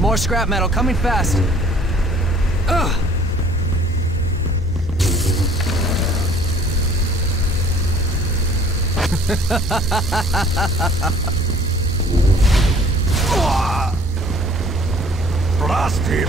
More scrap metal coming fast. Ugh. Blast him!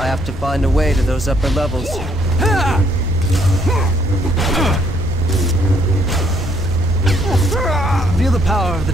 I have to find a way to those upper levels.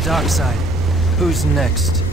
The dark side. Who's next?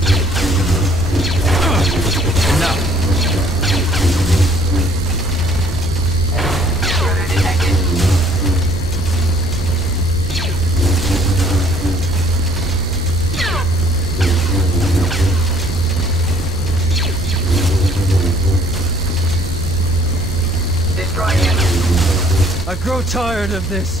I grow tired of this.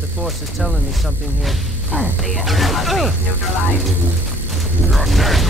The Force is telling me something here. The internet must be neutralized. You're dead!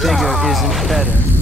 Bigger isn't better.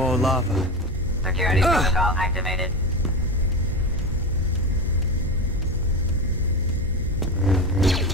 More lava. Security ah! protocol activated.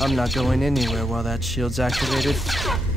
I'm not going anywhere while that shield's activated.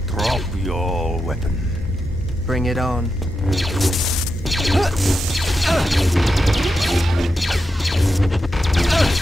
Drop your weapon. Bring it on. Ah! Ah!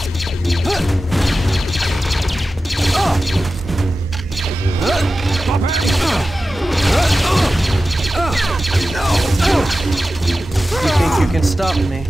You think you can stop me?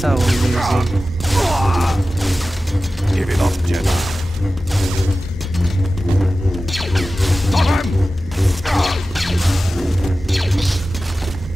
How amusing. Give it up, Jedi. Stop him!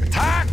Attack!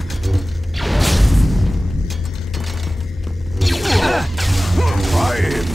Try him!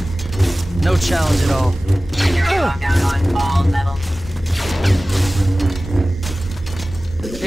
No challenge at all. Security lockdown on all levels.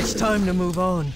It's time to move on.